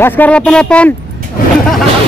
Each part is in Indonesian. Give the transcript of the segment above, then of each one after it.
Laskar 88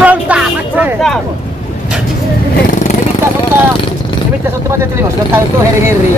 Frontal, frontal. Evita sotto, evita sotto pada telinga, sudah itu heri-heri.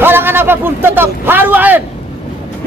Halangan apa pun tetap haruan.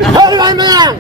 Haruan menang.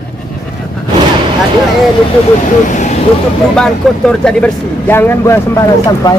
ADN itu butuh butuh perubahan kotor jadi bersih. Jangan buang sembarang sampah.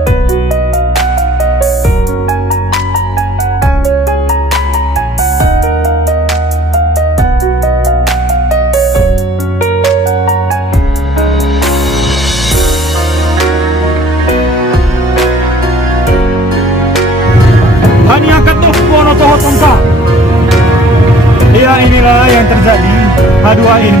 Inilah yang terjadi. H2 ini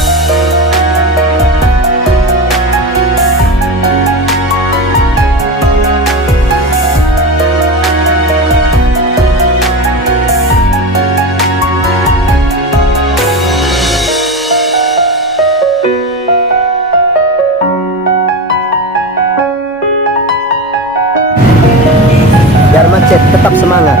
Biar macet tetap semangat.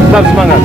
Tetap semangat.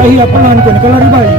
Bahia pelan kau ni kalau lari bayi.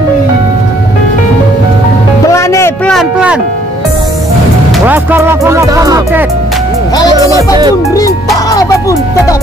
Pelan nih, pelan, pelan Laskar 88 macet Halangan apa pun, rintas.